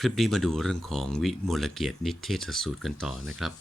คลิปนี้มาดูเรื่องของวิมูลเกียรตินิเทศสูตรกันต่อนะครับ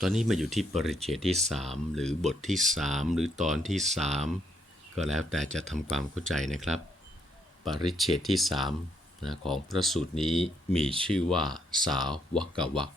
ตอนนี้มาอยู่ที่ปริเชตที่ 3 หรือบทที่ 3 หรือตอนที่ 3 ก็แล้วแต่จะทำความเข้าใจนะครับ ปริเชตที่3นะของพระสูตรนี้มีชื่อว่าสาวกวัก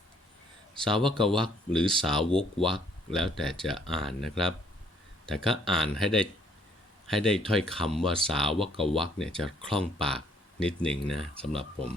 สาวกวักหรือสาวกวักแล้วแต่จะอ่านนะครับ แต่ก็อ่านให้ได้ให้ได้ถ้อยคำว่าสาวกวักเนี่ยจะคล่องปากนิดหนึ่งนะสำหรับผม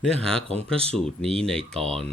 เนื้อหาของพระสูตรนี้ในตอน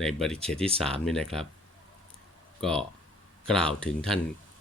ในบริเชตที่3นี่นะครับ ก็กล่าวถึงท่าน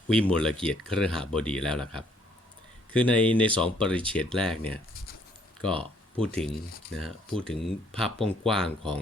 วิมลเกียรติครหบดีแล้วล่ะครับ คือในในสองปริเชตแรกเนี่ยก็พูดถึงนะฮะพูดถึงภาพกว้างๆของ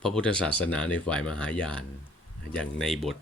พระพุทธศาสนาในฝ่ายมหายาน อย่างในบท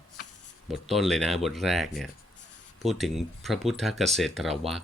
บทต้นเลยนะบทแรกเนี่ยพูดถึงพระพุทธเกษตรวัก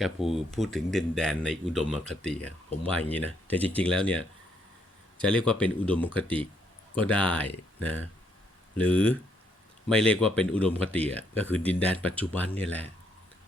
ก็พูพูดถึงเด่นแดนในอุดมคติผมว่าอย่างนี้นะแต่จริง ๆ แล้วเนี่ยจะเรียกว่าเป็นอุดมคติก็ได้นะหรือไม่เรียกว่าเป็นอุดมคติอะก็คือดินแดนปัจจุบันเนี่ยแหละ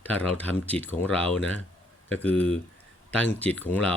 ถ้าเราทำจิตของเรานะ ก็คือตั้งจิตของเรา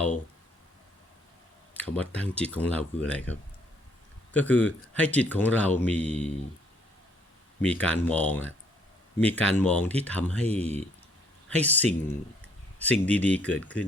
คำว่าตั้งจิตของเราคืออะไรครับ ก็คือให้จิตของเรามีมีการมองอะมีการมองที่ทำให้ให้สิ่ง สิ่งดีๆ เกิดขึ้น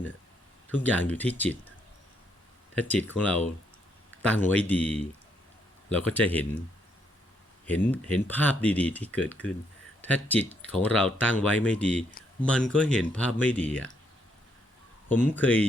ทุกอย่างอยู่ที่จิต ถ้าจิตของเราตั้งไว้ดี เราก็จะเห็นเห็นเห็นภาพดีๆ ที่เกิดขึ้น ถ้าจิตของเราตั้งไว้ไม่ดี มันก็เห็นภาพไม่ดีอะผมเคย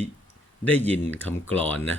ได้ยินคำกลอนนะ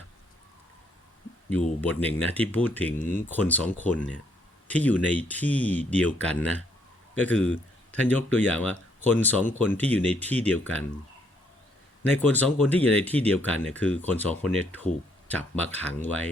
อยู่บทหนึ่งนะที่พูดถึงคนสองคนเนี่ยที่อยู่ในที่เดียวกันนะ ก็คือท่านยกตัวอย่างว่า คนสองคนที่อยู่ในที่เดียวกัน ในคนสองคนที่อยู่ในที่เดียวกันเนี่ยคือคนสองคนเนี่ยถูกจับมาขังไว้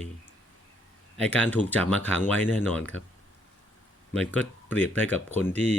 ไอการถูกจับมาขังไว้แน่นอนครับ มันก็เปรียบได้กับคนที่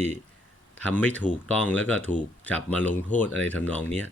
ทำไม่ถูกต้องแล้วก็ถูกจับมาลงโทษอะไรทำนองเนี้ย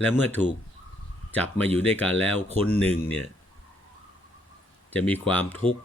และเมื่อถูกจับมาอยู่ด้วยกันแล้วคนหนึ่งเนี่ยจะมีความทุกข์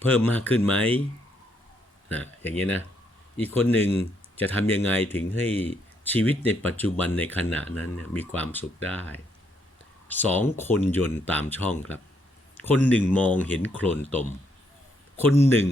เพิ่มมากขึ้นไหมนะอย่างนี้นะ อีกคนหนึ่งจะทำยังไงถึงให้ ชีวิตในปัจจุบันในขณะนั้นเนี่ยมีความสุขได้สองคนยนต์ตามช่องครับ คนหนึ่งมองเห็นโคลนตม คนหนึ่ง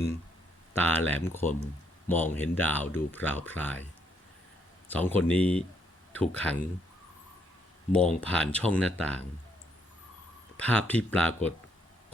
ตาแหลมคม มองเห็นดาวดูพราวพรายสองคนนี้ถูกขัง มองผ่านช่องหน้าต่าง ภาพที่ปรากฏ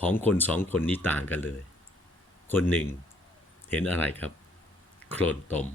ของคนสองคนนี้ต่างกันเลย คนหนึ่งเห็นอะไรครับ โคลนตม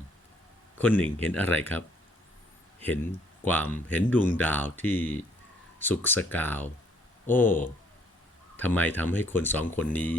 คนหนึ่งเห็นอะไรครับ เห็นความเห็นดวงดาวที่สุกสกาว โอ้ทำไมทำให้คนสองคนนี้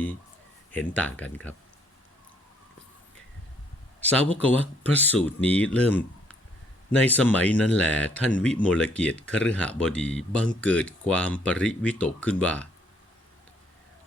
เห็นต่างกันครับ สาวกวักพระสูตรนี้เริ่มในสมัยนั้นแหละท่านวิโมลเกียรติคฤหบดีบังเกิดความปริวิตกขึ้นว่า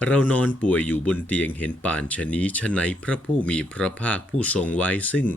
เรานอนป่วยอยู่บนเตียงเห็นป่านชะนี้ชะไหนพระผู้มีพระภาคผู้ทรงไว้ซึ่ง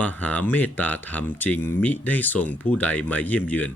มหาเมตตาธรรมจริงมิได้ส่งผู้ใดมาเยี่ยมเยือน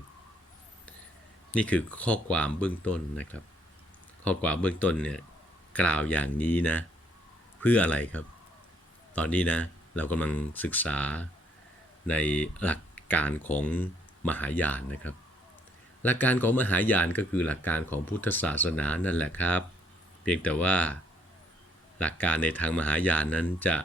นี่คือข้อความเบื้องต้นนะครับ ข้อความเบื้องต้นเนี่ยกล่าวอย่างนี้นะ เพื่ออะไรครับ ตอนนี้นะ เรากำลังศึกษาในหลักการของมหายานนะครับ หลักการของมหายานก็คือหลักการของพุทธศาสนานั่นแหละครับ เพียงแต่ว่าหลักการในทางมหายานนั้นจะ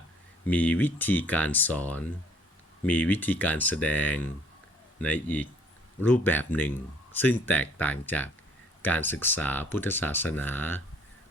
มีวิธีการสอน มีวิธีการแสดงในอีกรูปแบบหนึ่ง ซึ่งแตกต่างจากการศึกษาพุทธศาสนา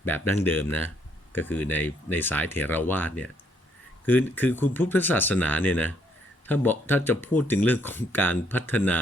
แบบดั้งเดิมนะ ก็คือในในสายเถรวาทเนี่ย คือคือคุณพุทธศาสนาเนี่ยนะ ถ้าบอกถ้าจะพูดถึงเรื่องของการพัฒนา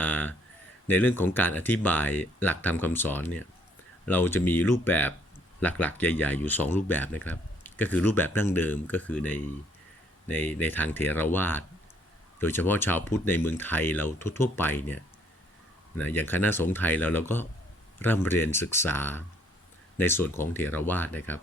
ในเรื่องของการอธิบายหลักธรรมคำสอนเนี่ย เราจะมีรูปแบบหลักๆ ใหญ่ ๆ อยู่ 2 รูปแบบนะครับ ก็คือรูปแบบดั้งเดิมก็คือใน ในในทางเถรวาท โดยเฉพาะชาวพุทธในเมืองไทยเราทั่วๆไปเนี่ยนะอย่างคณะสงฆ์ไทยเราเราก็ร่ำเรียนศึกษาในส่วนของเถรวาทนะครับ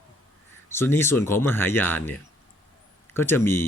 ส่วนนี้ส่วนของมหายานเนี่ยก็จะมี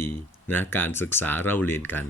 นะการศึกษาเล่าเรียนกัน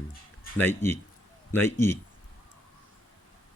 ในอีกในอีก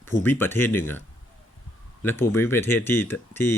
ภูมิประเทศหนึ่งอะและภูมิประเทศที่ที่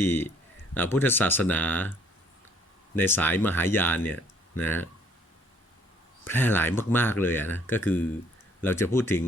พุทธศาสนาในสายมหายานเนี่ยนะ แพร่หลายมาก ๆเลยนะก็คือเราจะพูดถึง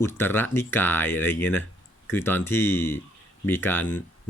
อุตรนิกายอะไรอย่างเงี้ยนะคือตอนที่มีการ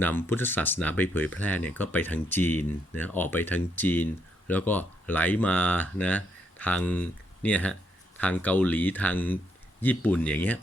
นำพุทธศาสนาไปเผยแพร่เนี่ยก็ไปทางจีนนะออกไปทางจีน แล้วก็ไหลมานะทางเนี่ยฮะทางเกาหลีทางญี่ปุ่นอย่างเงี้ย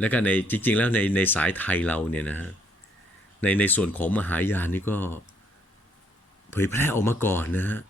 แล้วก็ในจริง ๆ แล้วในในสายไทยเราเนี่ยนะฮะในในส่วนของมหายานนี่ก็เผยแพร่ออกมาก่อนนะฮะ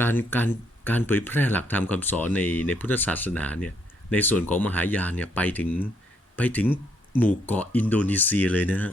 การการการเผยแพร่หลักธรรมคำสอนในในพุทธศาสนาเนี่ยในส่วนของมหายานเนี่ยไปถึงไปถึงหมู่เกาะอินโดนีเซียเลยนะฮะ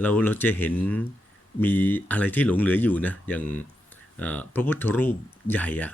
เราเราจะเห็นมีอะไรที่หลงเหลืออยู่นะ อย่างพระพุทธรูปใหญ่อะ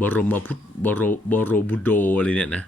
บรมพุทธบรบรบุโดอะไรเนี่ยนะ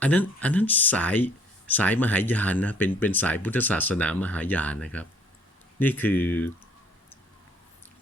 อันนั้นอันนั้นสายสายมหายานนะเป็นเป็นสายพุทธศาสนามหายานนะครับ นี่คือ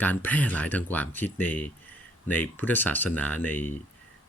การแพร่หลายทางความคิดในในพุทธศาสนาใน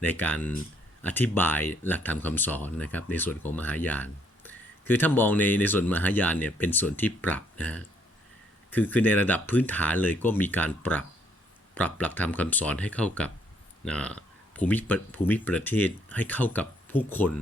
ในการอธิบายหลักธรรมคำสอนนะครับในส่วนของมหายาน คือถ้ามองในในส่วนมหายานเนี่ยเป็นส่วนที่ปรับนะฮะคือคือในระดับพื้นฐานเลยก็มีการปรับปรับหลักธรรมคำสอนให้เข้ากับภูมิภูมิประเทศให้เข้ากับผู้คน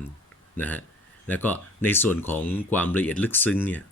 นะฮะแล้วก็ในส่วนของความละเอียดลึกซึ้งเนี่ย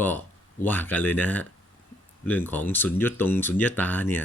ก็ว่ากันเลยนะฮะ เรื่องของสุญญตรงสุญญตาเนี่ย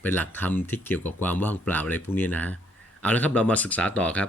เป็นหลักธรรมที่เกี่ยวกับความว่างเปล่าอะไรพวกนี้นะ เอาละครับเรามาศึกษาต่อครับ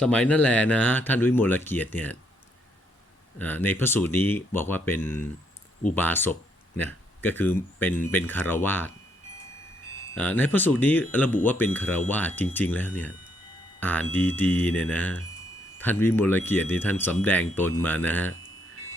สมัยนั่นแหละนะ ท่านวิโมลเกียรติเนี่ยในพระสูตรนี้บอกว่าเป็นอุบาสกนะก็คือเป็นเป็นคารวาสในพระสูตรนี้ระบุว่าเป็นคารวาสจริง ๆ แล้วเนี่ยอ่านดีๆเนี่ยนะท่านวิมลเกียรตินี่ท่านสำแดงตนมานะฮะ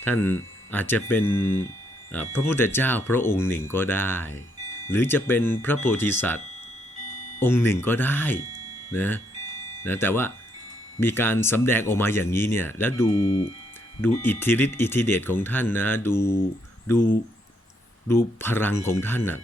ท่านอาจจะเป็น พระพุทธเจ้าพระองค์หนึ่งก็ได้ หรือจะเป็นพระโพธิสัตว์ องค์หนึ่งก็ได้นะนะแต่ว่ามีการสำแดงออกมาอย่างนี้เนี่ยแล้วดูดูอิทธิฤทธิอิทธิเดชของท่านนะดูดูดูพลังของท่านนะ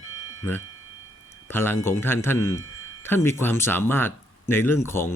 นะพลังของท่านท่านท่านมีความสามารถในเรื่องของ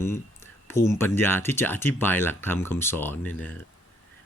ภูมิปัญญาที่จะอธิบายหลักธรรมคำสอนเนี่ยนะ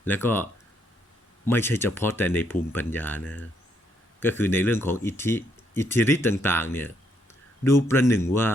แล้วก็ ไม่ใช่เฉพาะแต่ในภูมิปัญญานะ ก็คือในเรื่องของอิทธิอิทธิฤทธิ์ต่างๆเนี่ยดูประหนึ่งว่า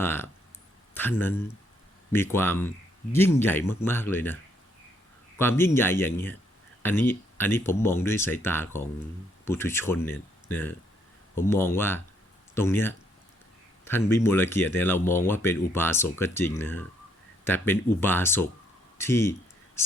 ท่านนั้นมีความยิ่งใหญ่มากๆเลยนะ ความยิ่งใหญ่อย่างเนี้ยอันนี้อันนี้ผมมองด้วยสายตาของปุถุชนเนี่ยนะผมมองว่าตรงเนี้ยท่านวิมลเกียรติเนี่ยเรามองว่าเป็นอุบาสกก็จริงนะฮะแต่เป็นอุบาสกที่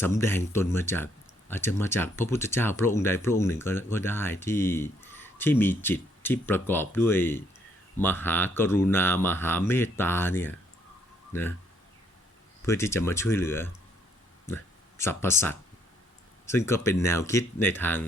สำแดงตนมาจาก อาจจะมาจากพระพุทธเจ้าพระองค์ใดพระองค์หนึ่งก็ก็ได้ที่ที่มีจิตที่ประกอบด้วยมหากรุณามหาเมตตาเนี่ยนะเพื่อที่จะมาช่วยเหลือนะสรรพสัตว์ซึ่งก็เป็นแนวคิดในทาง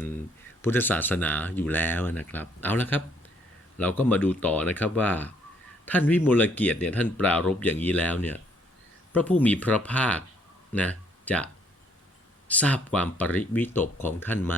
พุทธศาสนาอยู่แล้วนะครับ เอาละครับ เราก็มาดูต่อนะครับว่า ท่านวิมลเกียรติเนี่ยท่านปรารบอย่างนี้แล้วเนี่ยพระผู้มีพระภาคนะจะ ทราบความปริวิตกของท่านไหม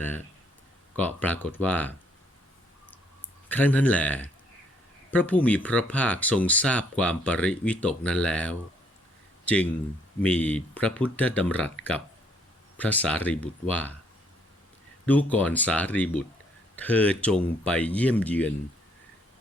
นะก็ปรากฏว่า ครั้งนั้นแหละพระผู้มีพระภาคทรงทราบความปริวิตกนั้นแล้ว จึงมีพระพุทธดำรัสกับพระสารีบุตรว่า ดูก่อนสารีบุตร เธอจงไปเยี่ยมเยือน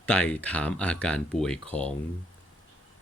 ไต่ถามอาการป่วยของ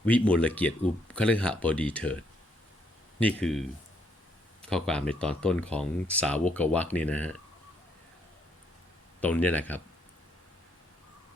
วิมลเกียรติอุปคฤหบดีเถิด นี่คือ ข้อความในตอนต้นของสาวกวักเนี่ยนะฮะตรงนี้แหละครับ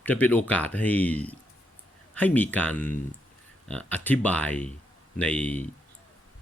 จะเป็นโอกาสให้ให้มีการอธิบายใน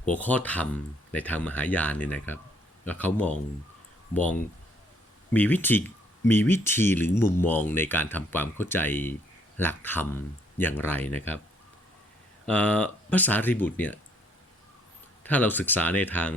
หัวข้อธรรมในทางมหายานเนี่ยนะครับ แล้วเขามองมองมีวิธีมีวิธีหรือมุมมองในการทำความเข้าใจหลักธรรมอย่างไรนะครับภาษารีบุตรเนี่ย ถ้าเราศึกษาในทาง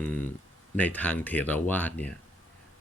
ในทางเถรวาทเนี่ย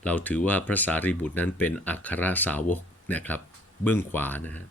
เราถือว่าพระสารีบุตรนั้นเป็นอัครสาวกนะครับเบื้องขวานะฮะ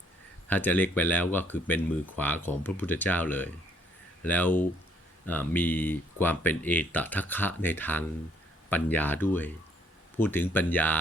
ถ้าจะเรียกไปแล้วก็คือเป็นมือขวาของพระพุทธเจ้าเลย แล้วมีความเป็นเอตทัคคะในทางปัญญาด้วย พูดถึงปัญญา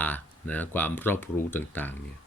นะความรอบรู้ต่างๆเนี่ย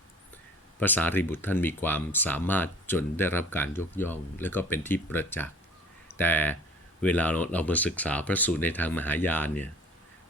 ภาษารีบุตรท่านมีความสามารถจนได้รับการยกย่อง และก็เป็นที่ประจักษ์แต่ เวลาเราเรามาศึกษาพระสูตรในทางมหายานเนี่ย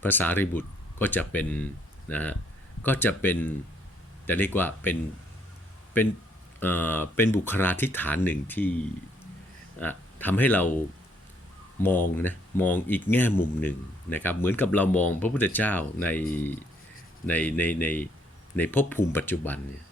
ภาษารีบุตรก็จะเป็นนะฮะก็จะเป็นจะเรียกว่าเป็นเป็นเอ่อเป็นบุคลาธิฐานหนึ่งที่อทำให้เรามองนะมองอีกแง่มุมหนึ่งนะครับเหมือนกับเรามองพระพุทธเจ้าในในในในในภพภูมิปัจจุบันเนี่ย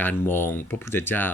การมองพระพุทธเจ้า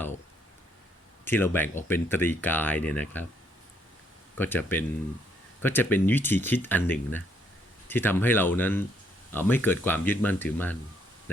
ที่เราแบ่งออกเป็นตรีกายเนี่ยนะครับ ก็จะเป็นก็จะเป็นวิธีคิดอันหนึ่งนะที่ทำให้เรานั้นไม่เกิดความยึดมั่นถือมั่น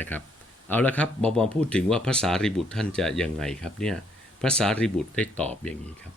นะครับ เอาละครับบอบอมพูดถึงว่าภาษาริบุตรท่านจะยังไงครับเนี่ยภาษาริบุตรได้ตอบอย่างนี้ครับ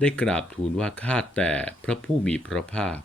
ได้กราบทูลว่าข้าแต่พระผู้มีพระภาค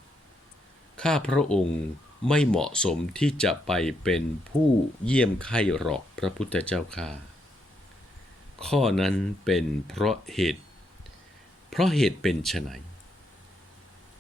ข้าพระองค์ไม่เหมาะสมที่จะไปเป็นผู้เยี่ยมไข้หรอกพระพุทธเจ้าข้าข้อนั้นเป็นเพราะเหตุ เพราะเหตุเป็นไฉน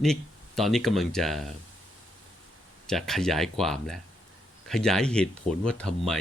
นี่ตอนนี้กำลังจะจะขยายความแล้ว ขยายเหตุผลว่าทำไม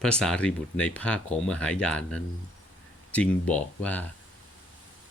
พระสารีบุตรในภาคของมหายานนั้น จึงบอกว่า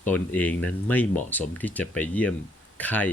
ตนเองนั้นไม่เหมาะสมที่จะไปเยี่ยมไข้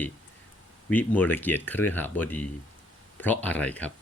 วิโมลเกียรติเครือหาบดี เพราะอะไรครับ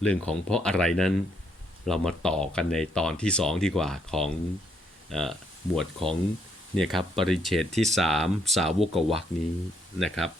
เรื่องของเพราะอะไรนั้นเรามาต่อกันในตอนที่สองดีกว่าของอหมวดของ เนี่ยครับปริเฉดที่สามสาวกวักนี้นะครับ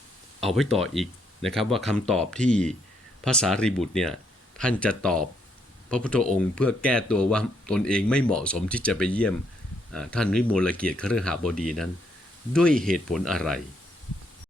เอาไว้ต่ออีกนะครับว่าคำตอบที่ภาษารีบุตรเนี่ยท่านจะตอบพระพุทธองค์เพื่อแก้ตัวว่าตนเองไม่เหมาะสมที่จะไปเยี่ยมท่านวิโมลเกียรติเครือหาบดีนั้น ด้วยเหตุผลอะไร